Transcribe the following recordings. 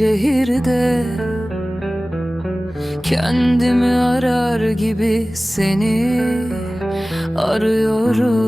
şehirde Kendimi arar gibi seni arıyorum.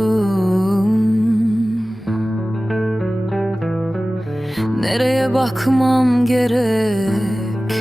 Nereye bakmam gerek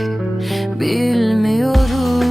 bilmiyorum.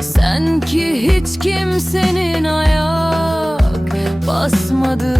Sen ki hiç kimsenin ayak basmadı.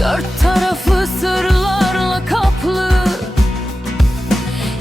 Dört tarafı sırlarla kaplı.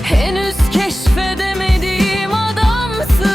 Henüz keşfedemediğim adamsın.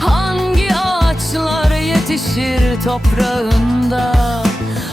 Hangi ağaçlar yetişir toprağında?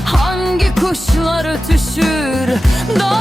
Hangi kuşlar ötüşür? Dallarında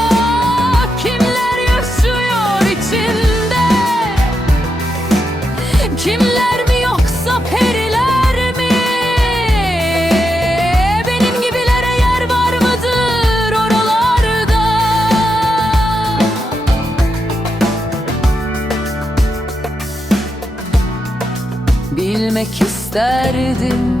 bilmek isterdim.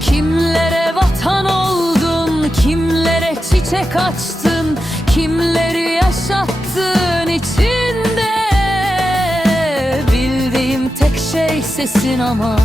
Kimlere vatan oldun, kimlere çiçek açtın Kimleri yaşattın içinde. Bildiğim tek şey sesin ama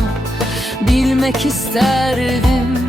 bilmek isterdim.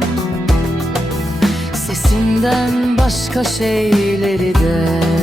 Sesinden başka şeyleri de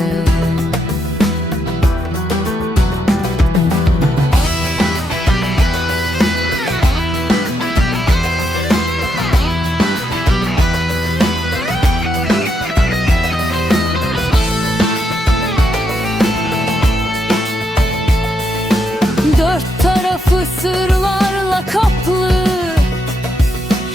sırlarla kaplı.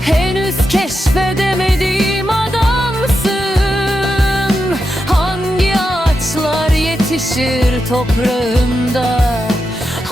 Henüz keşfedemediğim adamsın. Hangi ağaçlar yetişir toprağında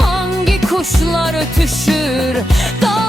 Hangi kuşlar ötüşür? Dallarında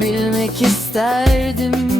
Bilmek isterdim